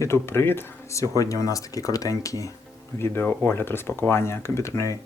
YouTube, привіт! Сьогодні у нас такий коротенький відео огляд розпакування комп'ютерної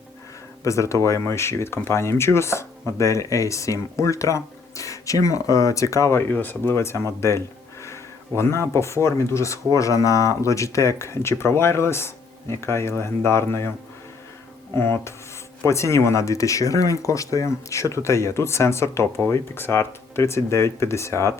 бездротової миші від компанії MJUS, модель A7 Ultra. Чим е, цікава і особлива ця модель? Вона по формі дуже схожа на Logitech G Pro Wireless, яка є легендарною. От, по ціні вона 2000 гривень коштує. Що тут є? Тут сенсор топовий PixArt 3950.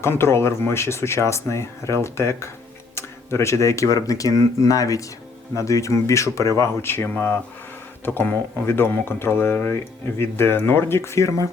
Контролер в миші сучасний Realtek. До речі, деякі виробники навіть надають йому більшу перевагу, чим такому відомому контролері від Nordic фірми.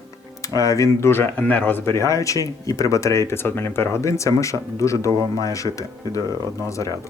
Він дуже енергозберігаючий і при батареї 500 мАч ця миша дуже довго має жити від е, одного заряду.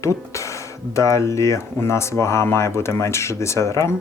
Тут далі у нас вага має бути менше 60 грам.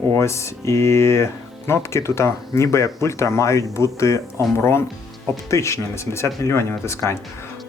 Ось і кнопки тут, ніби як ультра, мають бути Omron оптичні на 70 мільйонів натискань.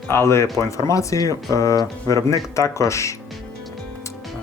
Але по інформації, е, виробник також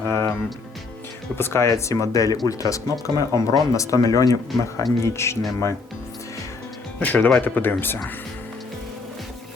е, випускає ці моделі ультра з кнопками Omron на 100 мільйонів механічними. Ну що, давайте подивимося.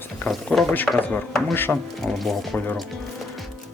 Така от коробочка, зверху миша голубого кольору.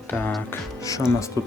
Так, що у нас тут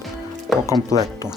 по комплекту?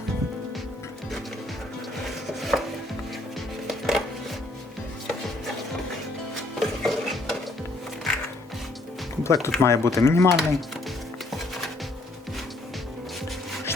Комплект тут має бути мінімальний.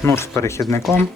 Шнур з перехідником.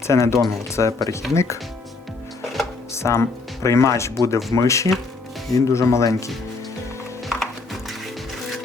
Це не донгл, це перехідник. Сам приймач буде в миші, він дуже маленький.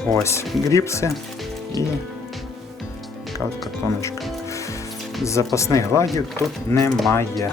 Ось гріпси і така от картоночка. Запасних гладів тут немає.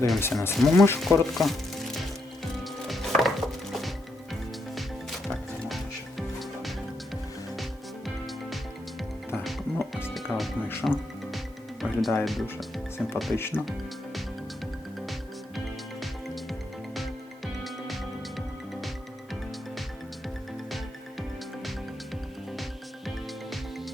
Дивимося на саму мишу коротко. Так, ну ось така от миша. Виглядає дуже симпатично.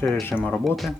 Три режими роботи.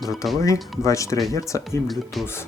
Дротовий, 24 Гц і Bluetooth.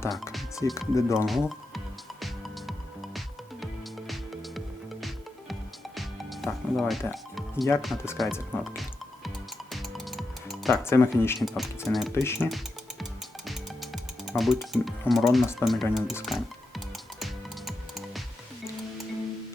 Так, цік де донгл. Так, ну давайте. Як натискаються кнопки? Так, це механічні кнопки, це не оптичні. Мабуть, Omron на 100 мільйонів дискань.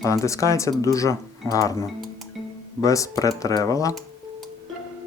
Натискається дуже гарно. Без претревела.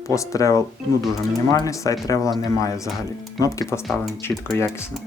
Пост-тревел ну, дуже мінімальний, сайт тревела немає взагалі. Кнопки поставлені чітко якісно.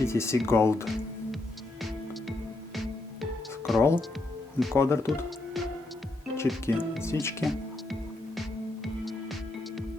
PTC Gold. Scroll. Енкодер тут. Чіткі свічки.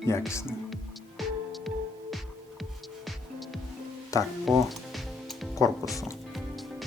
Якісний. Так, по корпусу.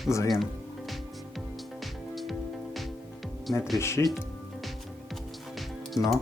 Згин. Не тріщить. Но.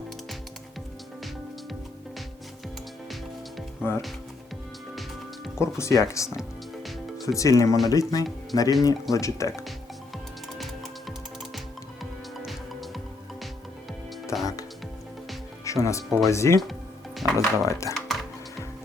Вверх. Корпус якісний. Суцільний монолітний на рівні Logitech. Так. Що у нас по вазі? Зараз давайте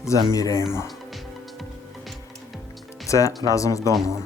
заміряємо. Це разом з донглом.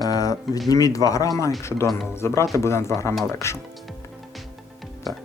Е, відніміть 2 грама, якщо донгл забрати, буде на 2 грама легше. Так.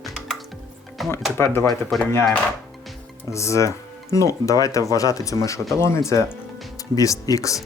Ну і тепер давайте порівняємо з. Ну, давайте вважати цю мишу еталони. Це Beast X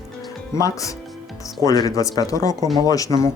Max в кольорі 25 року молочному.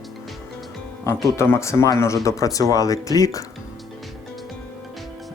А тут максимально вже допрацювали клік.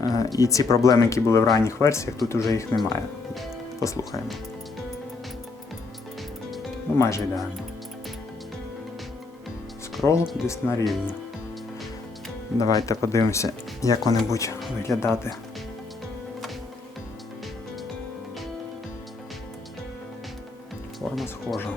Е, І ці проблеми, які були в ранніх версіях, тут вже їх немає. Послухаємо. Ну, майже ідеально. Скрол десь на рівні. Давайте подивимося, як вони будуть виглядати. Форма схожа.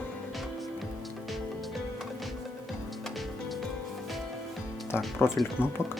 Так, профіль кнопок.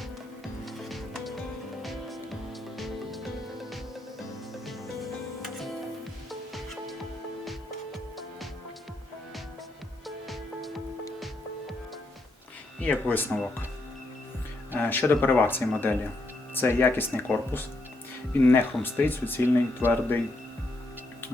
І як висновок. Е, Щодо переваг цієї моделі, це якісний корпус, він не хрумстить, суцільний, твердий.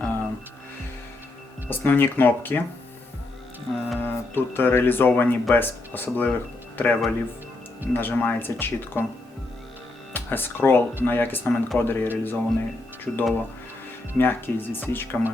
Е, Основні кнопки е, тут реалізовані без особливих тревелів, нажимається чітко. Скрол на якісному енкодері реалізований чудово, м'який зі свічками.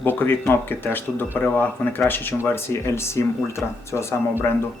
Бокові кнопки теж тут до переваг, вони краще, ніж в версії L7 Ultra цього самого бренду.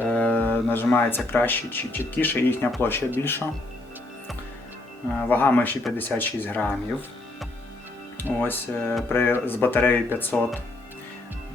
Е, нажимається краще, чіт- чіткіше, їхня площа більша. Е, вага миші 56 грамів. Ось е, при, з батареєю 500.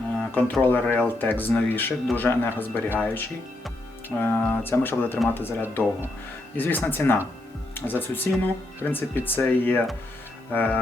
Е, Контролер Realtek з новіших, дуже енергозберігаючий. Ця миша буде тримати заряд довго. І звісно, ціна. За цю ціну, в принципі, це є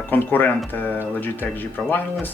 конкурент Logitech G Pro Wireless.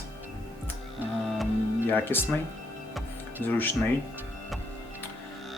Е, Якісний, зручний.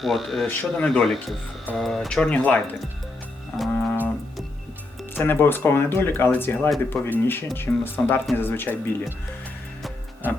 От, е, щодо недоліків, Е, чорні глайди. Е, Це не обов'язково недолік, але ці глайди повільніші, ніж стандартні зазвичай білі.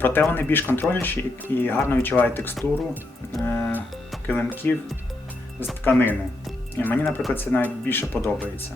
Проте вони більш контрольніші і гарно відчувають текстуру килимків з тканини. І мені, наприклад, це навіть більше подобається.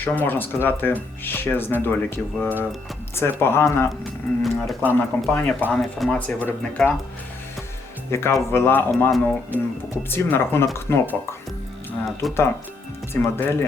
Що можна сказати ще з недоліків? Це погана рекламна кампанія, погана інформація виробника, яка ввела оману покупців на рахунок кнопок. Е, Тут ці моделі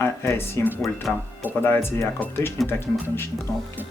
е, A7 Ultra попадаються як оптичні, так і механічні кнопки.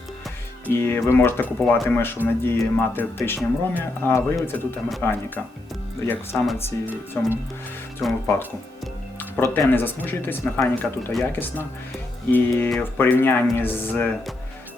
І ви можете купувати мишу в надії мати оптичні мромі, а виявиться тут механіка, як саме в цьому, в цьому випадку. Проте не засмучуйтесь, механіка тут якісна. І в порівнянні з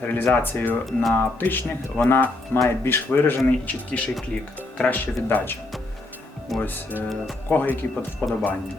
реалізацією на оптичних вона має більш виражений і чіткіший клік, краща віддача. Ось е, в кого які под- вподобання.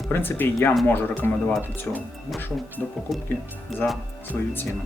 В принципі, я можу рекомендувати цю мишу до покупки за свою ціну.